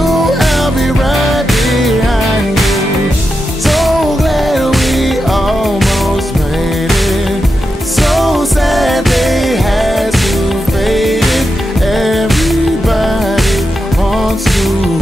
I'll be right behind you. So glad we almost made it. So sad they had to fade it. Everybody wants to.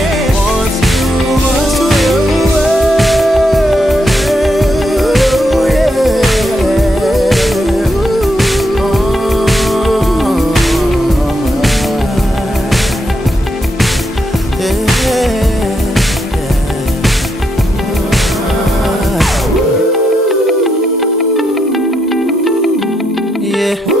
yeah.